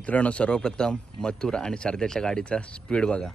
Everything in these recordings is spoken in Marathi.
मित्रांनो सर्वप्रथम मथुर आणि शारद्याच्या गाडीचा स्पीड बघा.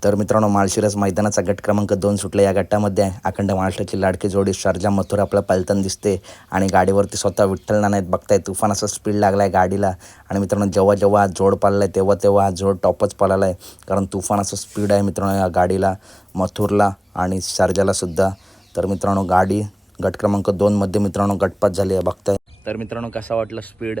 तर मित्रांनो माळशिरस मैदानाचा गट क्रमांक दोन सुटला या गटामध्ये अखंड महाराष्ट्राची लाडकी जोडी शारजा मथुर आपला पलतन दिसते आणि गाडीवरती स्वतः विठ्ठल नाना आहेत. बघताय तुफान असा स्पीड लागला आहे गाडीला. आणि मित्रांनो जेव्हा जेव्हा हा जोड पाळला आहे तेव्हा तेव्हा हा जोड टॉपच पळाला आहे कारण तुफान असं स्पीड आहे मित्रांनो या गाडीला मथुरला आणि शारजाला सुद्धा. तर मित्रांनो गाडी गट क्रमांक दोनमध्ये मित्रांनो गटपात झाली आहे. बघताय. तर मित्रांनो कसा वाटला स्पीड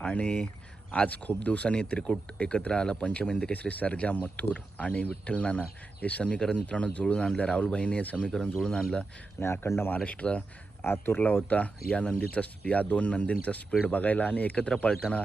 आणि आज खूप दिवसांनी त्रिकूट एकत्र आला पंचमेंद केसरी सरजा मथुर आणि विठ्ठल नाना. हे समीकरण मित्रांनो जुळून आणलं राहुलभाईने हे समीकरण जुळून आणलं आणि अखंड महाराष्ट्र आतुरला होता. या नंदीचा या दोन नंदींचा स्पीड बघायला आणि एकत्र पळताना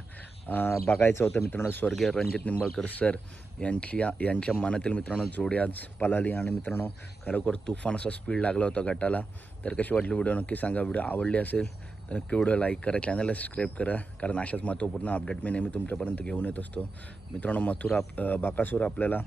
बघायचं होतं मित्रांनो स्वर्गीय रणजित निंबळकर सर यांची यांच्या मनातील मित्रांनो जोडी आज पलाली आणि मित्रांनो खरोखर तुफान असा स्पीड लागला होता गटाला. तर कशी वाटली व्हिडिओ नक्की सांगा. व्हिडिओ आवडली असेल तर नक्की व्हिडिओ लाईक करा चॅनलला सबस्क्राईब करा. कारण अशाच महत्त्वपूर्ण अपडेट मी नेहमी तुमच्यापर्यंत घेऊन येत असतो. मित्रांनो मथुरा आप बाकासूर आपल्याला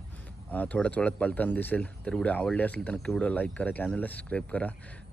थोड्याच वेळात पलताना दिसेल. तर व्हिडिओ आवडले असेल तर नक्की व्हिडिओ लाईक करा चॅनलला सबस्क्राईब करा.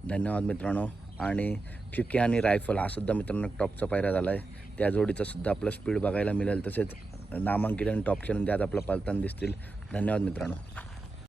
धन्यवाद मित्रांनो. आणि चिक्की आणि रायफल हा सुद्धा मित्रांनो टॉपचा पायरा झाला आहे त्या जोडीचा सुद्धा आपला स्पीड बघायला मिळेल. तसेच नामांकित आणि टॉपच्या नंदी आज आपला पलताना दिसतील. धन्यवाद मित्रांनो.